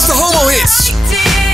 heetste homo-hits.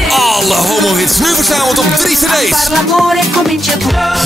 Alle homo-hits nu verzameld op drie cd's.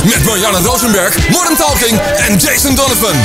Met Marianne Rosenberg, Morten Talking en Jason Donovan.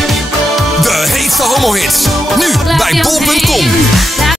De heetste homo-hits. Nu bij bol.com.